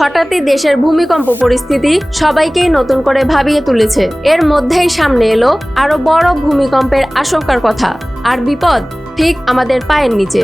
হঠাৎই দেশের ভূমিকম্প পরিস্থিতি সবাইকেই নতুন করে ভাবিয়ে তুলেছে। এর মধ্যেই সামনে এলো আরও বড় ভূমিকম্পের আশঙ্কার কথা। আর বিপদ ঠিক আমাদের পায়ের নিচে।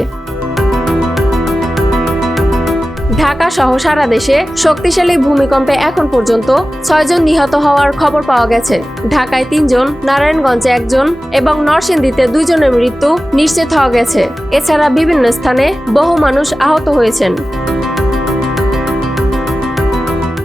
ঢাকা সহ সারা দেশে শক্তিশালী ভূমিকম্পে এখন পর্যন্ত ছয়জন নিহত হওয়ার খবর পাওয়া গেছে। ঢাকায় তিনজন, নারায়ণগঞ্জে একজন এবং নরসিংদীতে দুইজনের মৃত্যু নিশ্চিত হওয়া গেছে। এছাড়া বিভিন্ন স্থানে বহু মানুষ আহত হয়েছেন।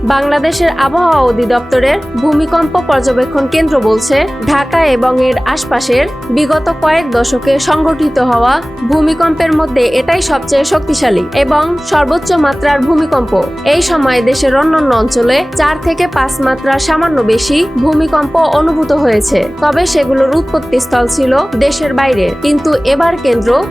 বাংলাদেশের আবহাওয়া অধিদপ্তরের ভূমিকম্প পর্যবেক্ষণ কেন্দ্র বলছে, ঢাকা এবং এর আশপাশের বিগত কয়েক দশকে সংঘটিত হওয়া ভূমিকম্পের মধ্যে এটাই সবচেয়ে শক্তিশালী এবং সর্বোচ্চ মাত্রার ভূমিকম্প। এই সময় দেশের অন্যান্য অঞ্চলে চার থেকে পাঁচ মাত্রা সামান্য বেশি ভূমিকম্প অনুভূত হয়েছে। তবে সেগুলোর উৎপত্তিস্থল ছিল দেশের বাইরে। কিন্তু এবার কেন্দ্র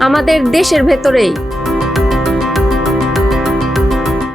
আমাদের দেশের ভেতরেই।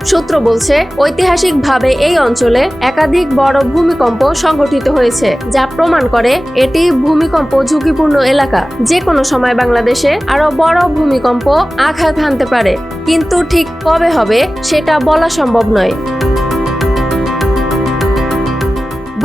সূত্র বলছে, ঐতিহাসিকভাবে এই অঞ্চলে একাধিক বড় ভূমিকম্প সংঘটিত হয়েছে, যা প্রমাণ করে এটি ভূমিকম্প ঝুঁকিপূর্ণ এলাকা। যে কোনো সময় বাংলাদেশে আরও বড় ভূমিকম্প আঘাত হানতে পারে, কিন্তু ঠিক কবে হবে সেটা বলা সম্ভব নয়।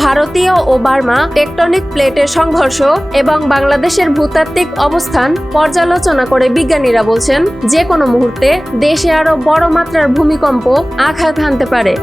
ভারতীয় ও বার্মা টেকটনিক প্লেটের সংঘর্ষ এবং বাংলাদেশের ভূতাত্ত্বিক অবস্থান পর্যালোচনা করে বিজ্ঞানীরা বলছেন, যে কোনো মুহূর্তে দেশে আরও বড় মাত্রার ভূমিকম্প আঘাত হানতে পারে।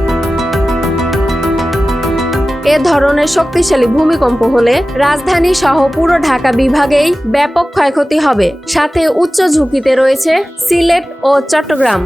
এ ধরনের শক্তিশালী ভূমিকম্প হলে রাজধানী সহ পুরো ঢাকা বিভাগেই ব্যাপক ক্ষয়ক্ষতি হবে। সাথে উচ্চ ঝুঁকিতে রয়েছে সিলেট ও চট্টগ্রাম।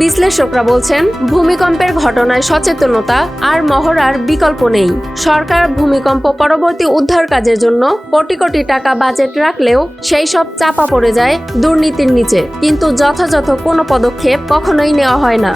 বিশ্লেষকরা বলছেন, ভূমিকম্পের ঘটনায় সচেতনতা আর মহড়ার বিকল্প নেই। সরকার ভূমিকম্প পরবর্তী উদ্ধার কাজের জন্য কোটি কোটি টাকা বাজেট রাখলেও সেই সব চাপা পড়ে যায় দুর্নীতির নিচে। কিন্তু যথাযথ কোনো পদক্ষেপ কখনোই নেওয়া হয় না।